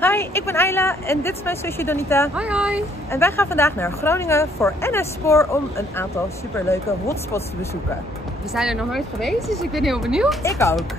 Hi, ik ben Ayla en dit is mijn zusje Donita. Hoi hoi. En wij gaan vandaag naar Groningen voor NS Spoor om een aantal superleuke hotspots te bezoeken. We zijn er nog nooit geweest, dus ik ben heel benieuwd. Ik ook.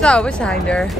Zo, we zijn er.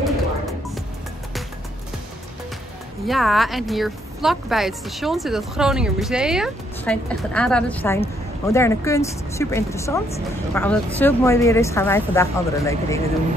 Ja, en hier vlak bij het station zit het Groninger Museum. Het schijnt echt een aanrader te zijn. Moderne kunst, super interessant. Maar omdat het zulk mooi weer is, gaan wij vandaag andere leuke dingen doen.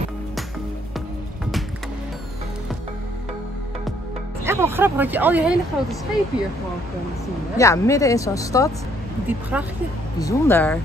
Het is echt wel grappig dat je al die hele grote schepen hier gewoon kunt zien. Hè? Ja, midden in zo'n stad. Een diep grachtje. Bijzonder.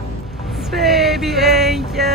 Baby eentje.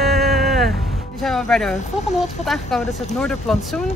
Nu zijn we bij de volgende hotspot aangekomen. Dat is het Noorderplantsoen.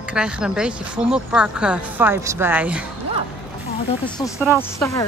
Ik krijg er een beetje Vondelpark eh, vibes bij. Ja. Oh, dat is ons terras daar.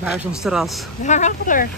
Waar is ons terras? Daarachter.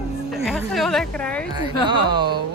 Het ziet er echt heel lekker uit. Oh, wauw.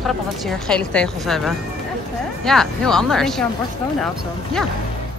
Grappig dat ze hier gele tegels hebben. Hè? Ja, heel anders. Denk je aan Barcelona of zo? Ja,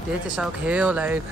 dit is ook heel leuk.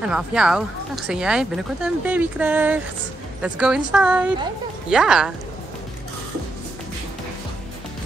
En voor jou, aangezien jij binnenkort een baby krijgt. Let's go inside. Ja.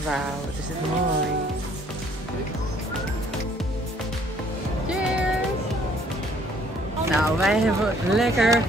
Wauw, wat is dit mooi. Cheers! Nou, wij hebben lekker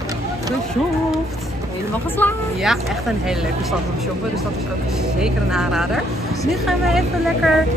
geshopt. Helemaal geslaagd. Ja, echt een hele leuke stad om shoppen. Dus dat is ook zeker een aanrader. Dus nu gaan we even lekker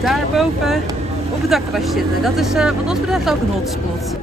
daarboven op het dakterrasje zitten. Dat is eh, wat ons betreft ook een hotspot.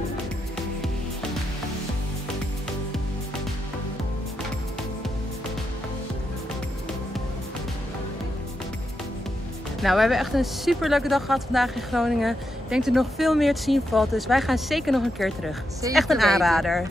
Nou, we hebben echt een super leuke dag gehad vandaag in Groningen. Ik denk dat er nog veel meer te zien valt. Dus wij gaan zeker nog een keer terug. Zeker echt een aanrader.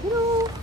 Doei!